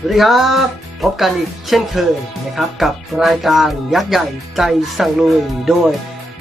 สวัสดีครับ พบกันอีกเช่นเคยนะครับ กับรายการยักษ์ใหญ่ใจสั่งลุยโดย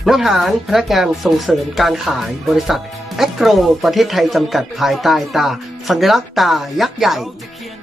นักหารพนักงานส่งเสริมการขายบริษัทแอคโกรประเทศไทยจำกัดภายใต้ตา สัญลักษณ์ตายักษ์ใหญ่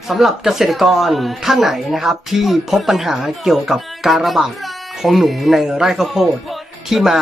สำหรับเกษตรกรท่านไหนนะครับที่พบปัญหาเกี่ยวกับการระบาดของหนูในไร่ข้าวโพดที่มา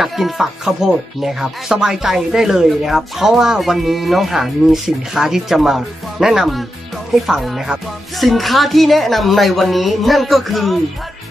กัดกินฝักข้าวโพดนะครับ สบายใจได้เลยนะครับ เพราะว่าวันนี้น้องหานมีสินค้าที่จะมาแนะนำ ให้ฟังนะครับ สินค้าที่แนะนำในวันนี้นั่นก็คือ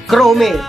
โกรเมด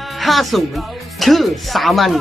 50 ชื่อสามัญ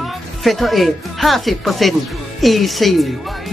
เฟโทเอ50% EC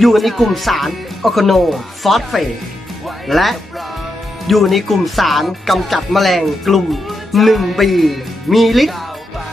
อยู่ในกลุ่มสารอโคโนฟอสเฟตและอยู่ในกลุ่มสารกำจัดแมลงกลุ่ม 1B มีฤทธิ์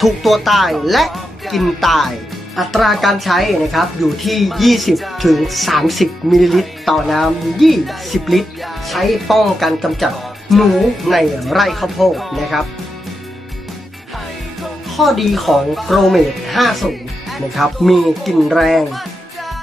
ถูกตัวตายและกินตาย อัตราการใช้นะครับอยู่ที20 ถึง 30 มิลลิลิตร ต่อน้ำ 20 ลิตร ใช้ป้องกันกำจัดหนูในไร่ข้าวโพดนะครับ ข้อดีของโกรเมท50 นะครับ มีกลิ่นแรง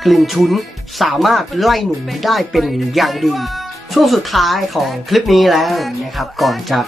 กลิ่นฉุนสามารถไล่หนูได้เป็นอย่างดี ช่วงสุดท้ายของคลิปนี้แล้วนะครับ ก่อนจะ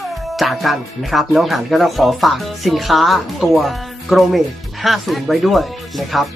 จากกันนะครับ น้องหันก็ต้องขอฝากสินค้าตัว โกรเมด50 ไว้ด้วยนะครับ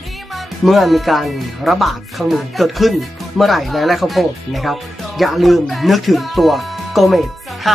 เมื่อมีการระบาดของหนูเกิดขึ้นเมื่อไหร่ในไร่ข้าวโพดนะครับ อย่าลืมนึกถึงตัวโกเมด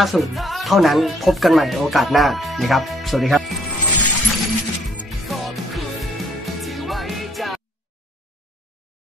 50 เท่านั้นพบกันใหม่โอกาสหน้านะครับ สวัสดีครับ